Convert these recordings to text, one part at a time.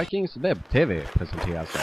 Vikings webb-tv presenteras av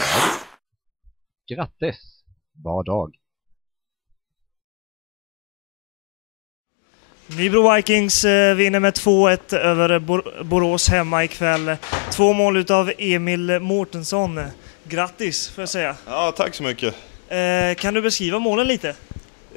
Grattis var dag. Nybro Vikings eh, vinner med 2-1 över Bor Borås hemma ikväll. Två mål utav Emil Mårtensson. Grattis får jag säga. Ja, tack så mycket. Eh, kan du beskriva målen lite?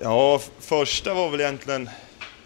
Ja, första var väl egentligen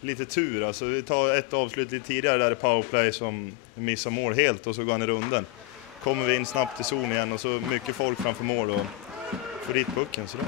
lite tur. Alltså, vi tar ett avslut lite tidigare där i powerplay som missar mål helt och så går han i runden. Kommer vi in snabbt i zon igen och så mycket folk framför mål och får dit pucken. Så det.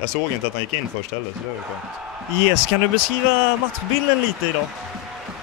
Jag såg inte att han gick in först heller, så det var ju skönt. Yes, kan du beskriva matchbilden lite idag?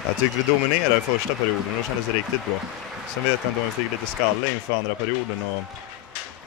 Jag tyckte vi dominerade i första perioden och då kändes det riktigt bra. Sen vet jag inte om vi fick lite skalle inför andra perioden och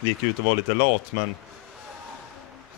vi gick ut och var lite lat men...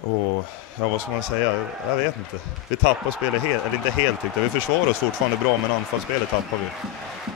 Och, ja vad ska man säga? Jag vet inte. Vi tappade spelet helt, eller inte helt tyckte jag. Vi försvarade oss fortfarande bra men anfallsspelet tappade vi.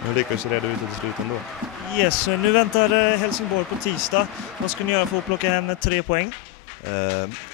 Nu lyckades vi reda ut det till slut ändå. Yes, nu väntar eh, Helsingborg på tisdag. Vad ska ni göra för att plocka hem tre poäng? Eh,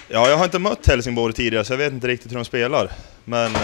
ja, jag har inte mött Helsingborg tidigare så jag vet inte riktigt hur de spelar. Men eh,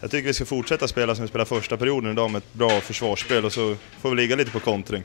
jag tycker vi ska fortsätta spela som vi spelade första perioden idag med ett bra försvarsspel och så får vi ligga lite på kontring.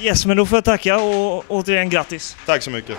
Yes, men då får jag tacka och återigen grattis. Tack så mycket.